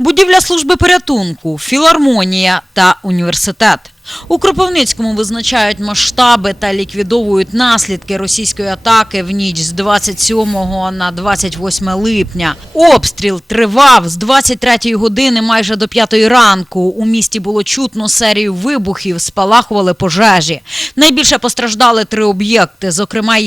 Будівля служби порятунку, філармонія та університет. У Кропивницькому визначають масштаби та ліквідовують наслідки російської атаки в ніч з 27 на 28 липня. Обстріл тривав з 23 години майже до 5 ранку. У місті було чутно серію вибухів, спалахували пожежі. Найбільше постраждали три об'єкти, зокрема й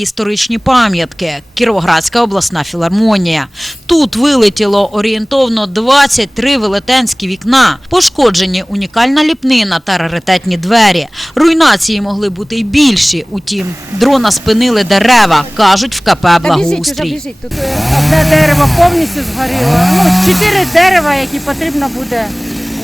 історичні пам'ятки. Кіровоградська обласна філармонія. Тут вилетіло орієнтовно 23 велетенські вікна. Пошкоджені унікальна ліпнина та раритетні двері. Руйнації могли бути й більші. Утім, дрона спинили дерева, кажуть в КП Та біжіть, «Благоустрій». Тут е, одне дерево повністю згоріло. Ну, чотири дерева, які потрібно буде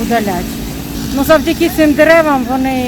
удаляти. Ну, завдяки цим деревам вони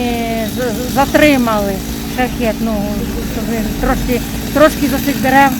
затримали шахет. Ну, щоб трошки, трошки за цих дерев.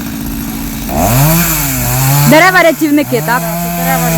Дерева рятівники, так? Дерева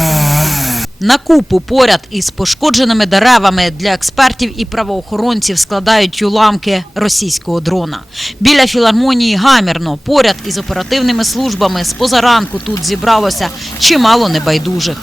На купу поряд із пошкодженими деревами для експертів і правоохоронців складають уламки російського дрона. Біля філармонії гамірно, поряд із оперативними службами з позаранку тут зібралося чимало небайдужих.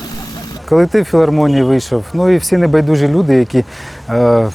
Колектив філармонії вийшов. Ну і всі небайдужі люди, які, е,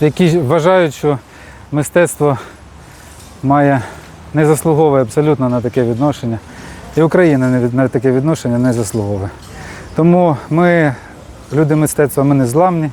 які вважають, що мистецтво має не заслуговує абсолютно на таке відношення. І Україна на таке відношення не заслуговує. Тому ми, люди мистецтва, ми не зламні,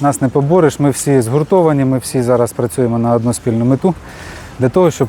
нас не побореш, ми всі згуртовані, ми всі зараз працюємо на одну спільну мету для того, щоб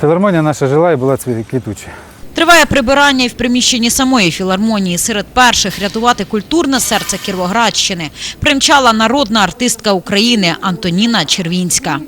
філармонія наша жила і була квітуча. Триває прибирання і в приміщенні самої філармонії. Серед перших рятувати культурне серце Кіровоградщини примчала народна артистка України Антоніна Червінська.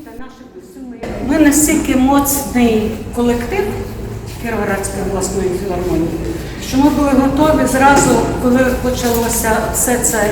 Ми настільки моцний колектив Кіровоградської обласної філармонії, що ми були готові зразу, коли почалося все це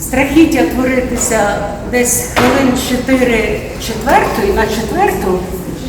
страхіття творитися десь хвилин 4 четвертої на четверту,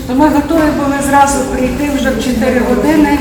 то ми готові були зразу прийти вже в 4 години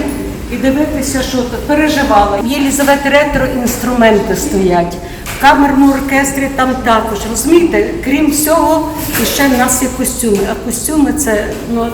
і дивитися, що тут переживали. В Єлізавети ретро інструменти стоять. В камерному оркестрі там також. Розумієте, крім всього, і ще в нас є костюми. А костюми це ну,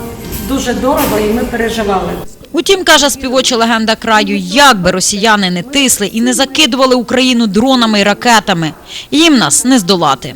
дуже дорого і ми переживали. Утім, каже співоча легенда краю, як би росіяни не тисли і не закидували Україну дронами і ракетами, їм нас не здолати.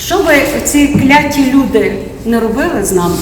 Що би ці кляті люди не робили з нами?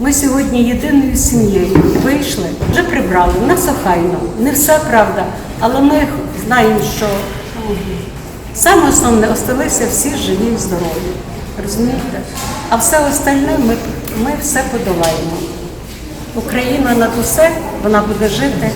Ми сьогодні єдиною сім'єю вийшли, вже прибрали, нас охайно, не все правда, але ми знаємо, що саме основне осталися всі живі і здорові. Розумієте? А все остальне ми, ми все подолаємо. Україна над усе, вона буде жити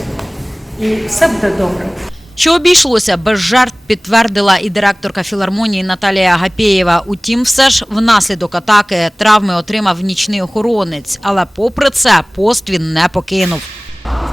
і все буде добре. Що обійшлося без жертв, підтвердила і директорка філармонії Наталія Гапєєва. Утім, все ж внаслідок атаки травми отримав нічний охоронець. Але попри це пост він не покинув.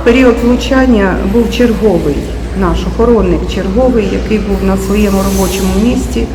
В період влучання був черговий наш охоронник черговий, який був на своєму робочому місці.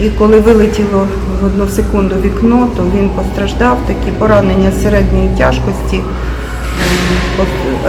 І коли вилетіло одну секунду вікно, то він постраждав, такі поранення середньої тяжкості,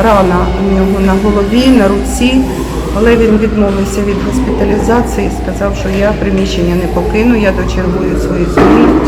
рана у нього на голові, на руці, але він відмовився від госпіталізації, сказав, що я приміщення не покину, я дочергую свою зміну.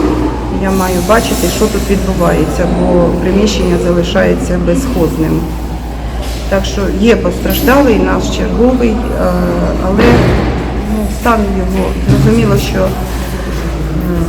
Я маю бачити, що тут відбувається, бо приміщення залишається безхозним. Так що є постраждалий наш черговий, е, але ну, стан його зрозуміло, що м,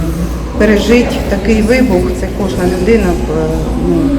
пережить такий вибух, це кожна людина б е, ну,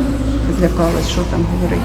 злякалась, що там говорить.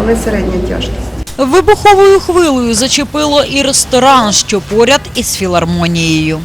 Але середня тяжкість. Вибуховою хвилею зачепило і ресторан, що поряд із філармонією.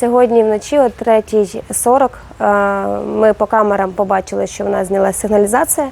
Сьогодні вночі о 3.40 е, ми по камерам побачили, що в нас знялася сигналізація.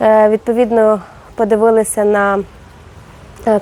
Е, Відповідно, подивилися на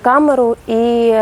камеру і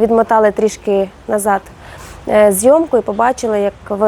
відмотали трішки назад зйомку і побачили, як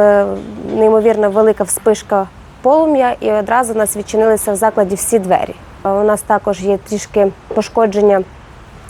неймовірно велика вспишка полум'я, і одразу нас відчинилися в закладі всі двері. Е, У нас також є трішки пошкодження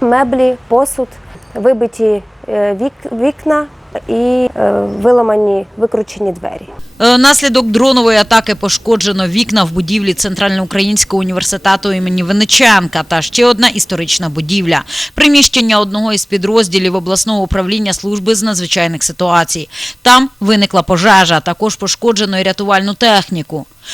меблі, посуд, вибиті е, вікна і е, виламані викручені двері. Е, Наслідок дронової атаки пошкоджено вікна в будівлі Центральноукраїнського університету імені Винниченка та ще одна історична будівля – приміщення одного із підрозділів обласного управління служби з надзвичайних ситуацій. Там виникла пожежа, також пошкоджено і рятувальну техніку.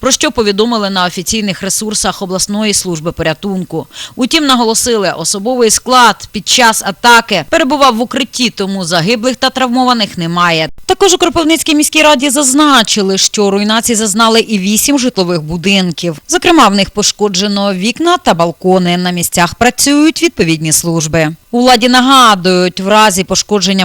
Про що повідомили на офіційних ресурсах обласної служби порятунку. Утім, наголосили, особовий склад під час атаки перебував в укритті, тому загиблих та травмованих немає. Також у Кропивницькій міській раді зазначили, що руйнації зазнали і вісім житлових будинків. Зокрема, в них пошкоджено вікна та балкони. На місцях працюють відповідні служби. У владі нагадують, в разі пошкодження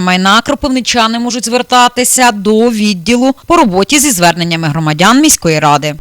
майна кропивничани можуть звертатися до відділу по роботі зі зверненнями громадян міської ради.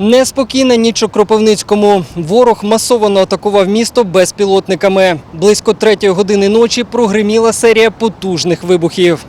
Неспокійна ніч у Кропивницькому. Ворог масово атакував місто безпілотниками. Близько третьої години ночі прогриміла серія потужних вибухів.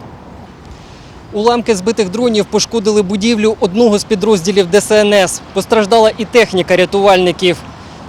Уламки збитих дронів пошкодили будівлю одного з підрозділів ДСНС. Постраждала і техніка рятувальників.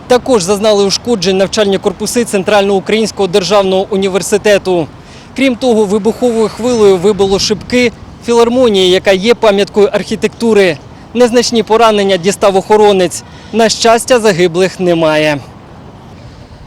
Також зазнали ушкоджень навчальні корпуси Центральноукраїнського державного університету. Крім того, вибуховою хвилею вибило шибки філармонії, яка є пам'яткою архітектури. Незначні поранення дістав охоронець. На щастя, загиблих немає.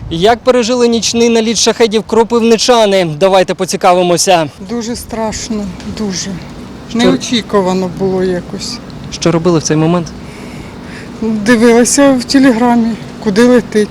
Як пережили нічний наліт шахедів кропивничани? Давайте поцікавимося. Дуже страшно, дуже. Неочікувано було якось. Що робили в цей момент? Дивилася в телеграмі, куди летить.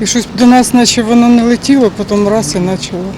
І щось до нас, наче воно не летіло, потім раз і почало.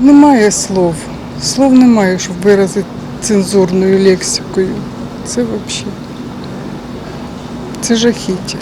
Немає слов. Слов немає, щоб виразити цензурною лексикою. Це взагалі. Це жахіття.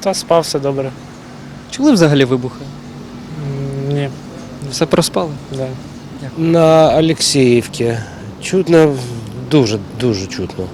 Та спав все добре. Чули взагалі вибухи? Ні, Все проспали? да. На Олексіївці. Чутно, дуже, дуже чутно.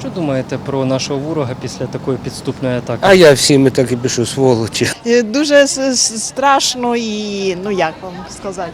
Що думаєте про нашого ворога після такої підступної атаки? А я всім і так і пишу, сволочі. Е, Дуже с- с- страшно і ну як вам сказати.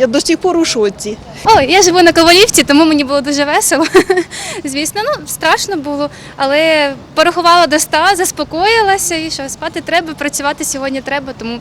Я до сих пор у шоці. О, я живу на Ковалівці, тому мені було дуже весело. Звісно, ну страшно було, але порахувала до ста, заспокоїлася і що спати треба, працювати сьогодні треба. Тому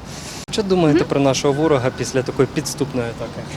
Що думаєте про нашого ворога після такої підступної атаки?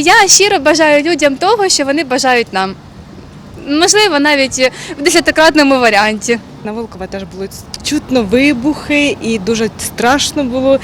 я щиро бажаю людям того, що вони бажають нам. Можливо, навіть в десятикратному варіанті. На Волкова теж було чутно вибухи, і дуже страшно було.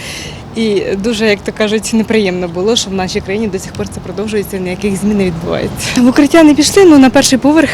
І дуже, як то кажуть, неприємно було, що в нашій країні до сих пор це продовжується, ніяких змін не відбувається. В укриття не пішли, ну на перший поверх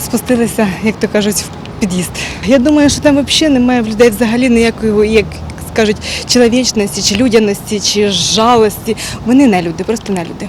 спустилися, як то кажуть, в під'їзд. Я думаю, що там взагалі немає в людей взагалі ніякої, як скажуть, чоловічності, чи людяності, чи жалості. Вони не люди, просто не люди.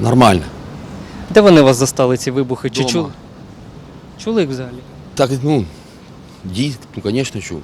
Нормально. Де вони вас застали, ці вибухи? Чи Дома. чули? Чули їх взагалі? Так, ну, дій, ну, звісно, чув.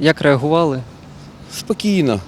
Як реагували? Спокійно.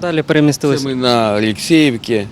Далі Це ми на Олексіївці.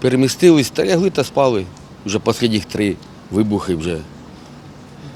Перемістились та лягли та спали. Вже останніх три вибухи вже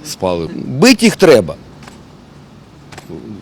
спали. Бити їх треба.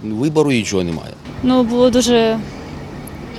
Вибору нічого немає. Ну було дуже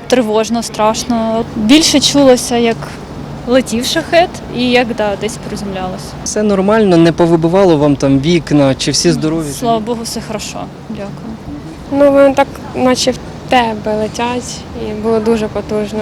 тривожно, страшно. Більше чулося, як летів шахет і як да, десь приземлялося. Все нормально, не повибивало вам там вікна, чи всі здорові? Слава Богу, все хорошо. Дякую. Ну, вони так, наче в тебе летять, і було дуже потужно.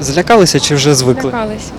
Злякалися чи вже звикли? Лякались.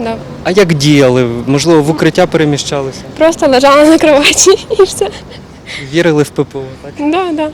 Да. А як діяли? Можливо, в укриття переміщалися? Просто лежала на кроваті і все. Вірили в ППО, так? Да, да.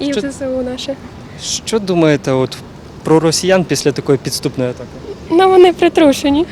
І Що- в ЗСУ наше. Що думаєте от, про росіян після такої підступної атаки? Ну вони притрушені.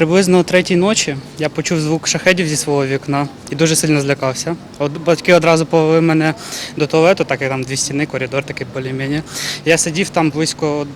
Приблизно о третій ночі я почув звук шахедів зі свого вікна і дуже сильно злякався. От батьки одразу повели мене до туалету, так як там дві стіни, коридор такий більш-менш. Я сидів там близько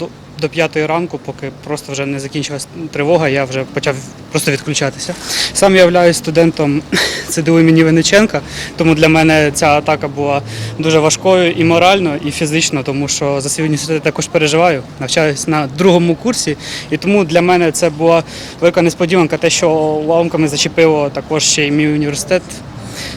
до, п'ятої ранку, поки просто вже не закінчилась тривога, я вже почав просто відключатися. Сам являюсь студентом ЦДУ імені Винниченка, тому для мене ця атака була дуже важкою і морально, і фізично, тому що за свій університет також переживаю, навчаюсь на другому курсі, і тому для мене це була велика несподіванка, те, що уламками зачепило також ще й мій університет.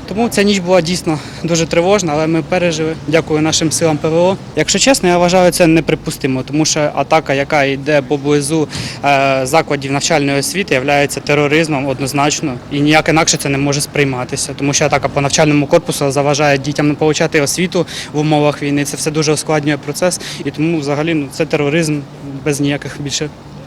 Тому ця ніч була дійсно дуже тривожна, але ми пережили. Дякую нашим силам ПВО. Якщо чесно, я вважаю це неприпустимо, тому що атака, яка йде поблизу е, закладів навчальної освіти, є тероризмом однозначно, і ніяк інакше це не може сприйматися, тому що атака по навчальному корпусу заважає дітям не отримати освіту в умовах війни. Це все дуже ускладнює процес, і тому взагалі ну, це тероризм без ніяких більше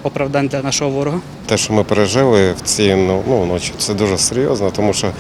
оправдань для нашого ворога. Те, що ми пережили в ці ну, ну, ночі, це дуже серйозно, тому що,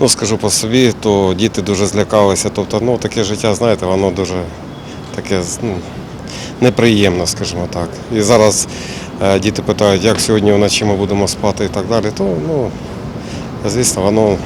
ну скажу по собі, то діти дуже злякалися. Тобто, ну таке життя, знаєте, воно дуже таке ну, неприємно, скажімо так. І зараз е, діти питають, як сьогодні вночі ми будемо спати і так далі. То, ну, звісно, воно,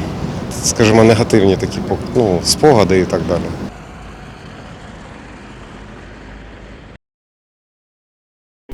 скажімо, негативні такі ну, спогади і так далі.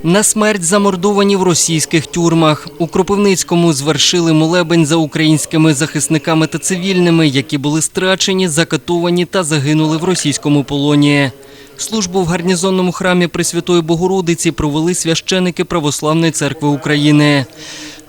На смерть замордовані в російських тюрмах. У Кропивницькому звершили молебень за українськими захисниками та цивільними, які були страчені, закатовані та загинули в російському полоні. Службу в гарнізонному храмі Пресвятої Богородиці провели священики Православної церкви України.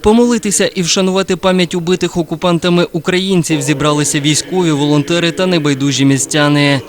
Помолитися і вшанувати пам'ять убитих окупантами українців зібралися військові, волонтери та небайдужі містяни.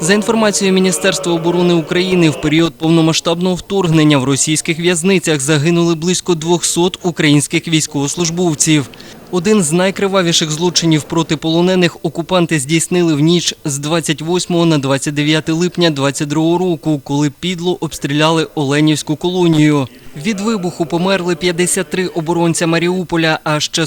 За інформацією Міністерства оборони України, в період повномасштабного вторгнення в російських в'язницях загинули близько 200 українських військовослужбовців. Один з найкривавіших злочинів проти полонених окупанти здійснили в ніч з 28 на 29 липня 22 року, коли підло обстріляли Оленівську колонію. Від вибуху померли 53 оборонця Маріуполя, а ще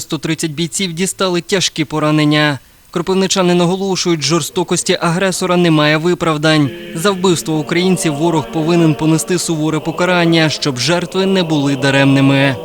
130 бійців дістали тяжкі поранення. Кропивничани наголошують, жорстокості агресора немає виправдань. За вбивство українців ворог повинен понести суворе покарання, щоб жертви не були даремними.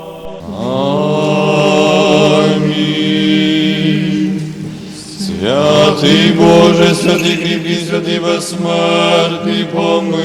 Святий Боже, святий кріпкий, святий безсмертний, помилуй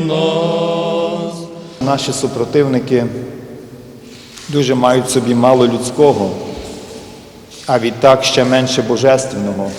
нас. Наші супротивники дуже мають собі мало людського, а відтак ще менше божественного.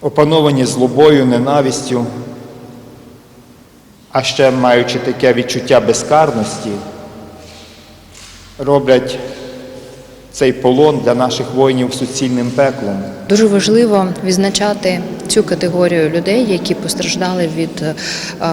Опановані злобою, ненавистю, а ще маючи таке відчуття безкарності, роблять цей полон для наших воїнів суцільним пеклом. Дуже важливо відзначати цю категорію людей, які постраждали від е,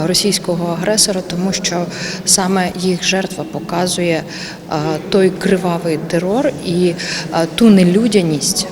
російського агресора, тому що саме їх жертва показує е, той кривавий терор і е, ту нелюдяність.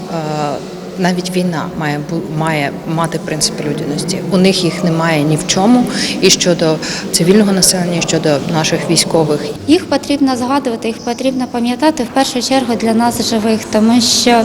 Навіть війна має має мати принципи людяності. У них їх немає ні в чому, і щодо цивільного населення, і щодо наших військових. Їх потрібно згадувати, їх потрібно пам'ятати в першу чергу для нас живих, тому що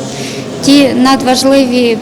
ті надважливі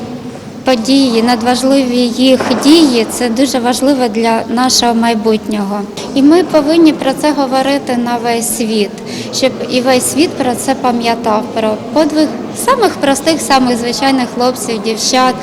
події, надважливі їх дії це дуже важливо для нашого майбутнього. І ми повинні про це говорити на весь світ, щоб і весь світ про це пам'ятав, про подвиг самих простих, самих звичайних хлопців, дівчат,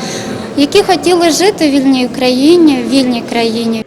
які хотіли жити в вільній Україні, в вільній країні.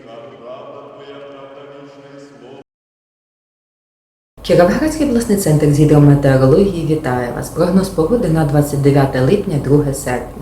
Кіровоградський обласний центр з гідрометеорології вітає вас. Прогноз погоди на 29 липня, 2 серпня.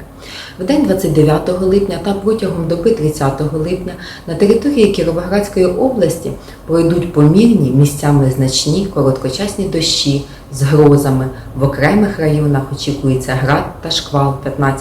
В день 29 липня та протягом доби 30 липня на території Кіровоградської області пройдуть помірні місцями значні короткочасні дощі з грозами. В окремих районах очікується град та шквал 15-20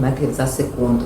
метрів за секунду.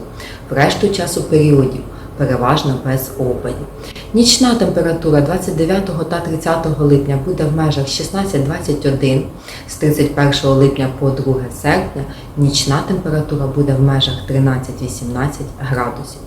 В решту часу періодів переважно без опадів. Нічна температура 29 та 30 липня буде в межах 16-21, з 31 липня по 2 серпня нічна температура буде в межах 13-18 градусів.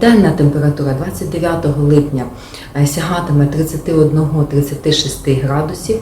Денна температура 29 липня е, сягатиме 31-36 градусів.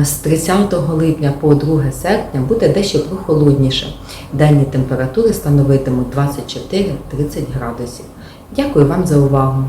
Е, З 30 липня по 2 серпня буде дещо прохолодніше. Денні температури становитимуть 24-30 градусів. Дякую вам за увагу!